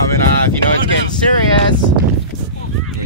coming off. You know it's oh, getting serious.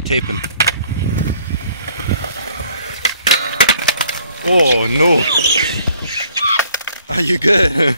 Taping. Oh no. Are you good.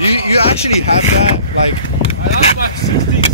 you, you actually have that like. I lost my 16.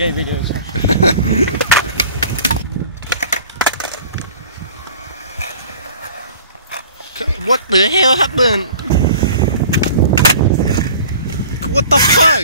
Gay videos. What the hell happened? What the fuck?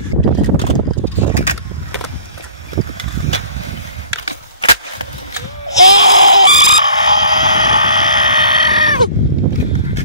Oh!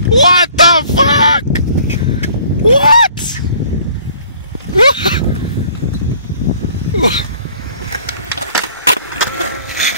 What the fuck? What?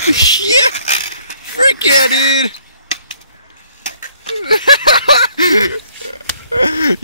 yeah, frick yeah, dude.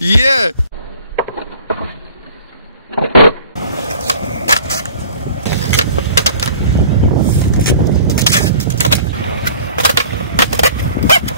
Yeah.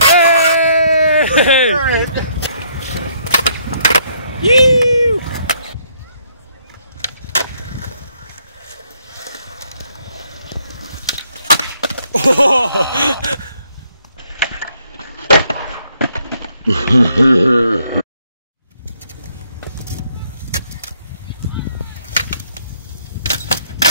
Hey! Yee!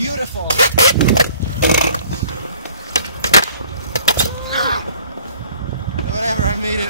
Beautiful. Whatever, I made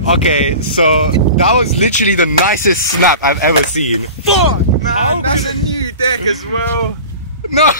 it. Okay, so that was literally the nicest snap I've ever seen. Fuck, man, that's a new deck as well. No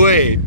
way.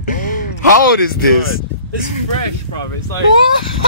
How old is this? It's fresh, bro. It's like. What?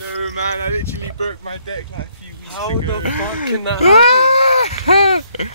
no, man, I literally broke my deck like a few weeks How ago. How the fuck can that happen?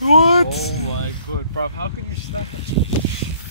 what? Oh my god, bro. How can you snap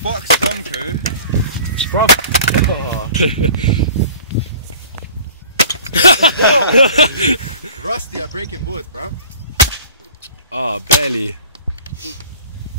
Fox Bunker. Bro. Oh. Rusty, I'm breaking wood, bro. oh, barely.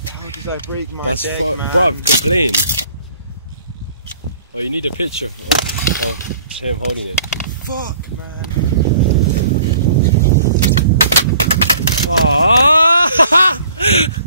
How did I break my That's deck, man? up. Oh, you need a picture oh, of him holding it. Fuck, man.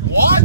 What?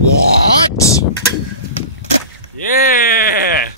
What? Yeah!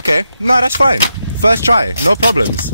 Okay, no, that's fine. First try, no problems.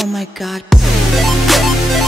Oh my god.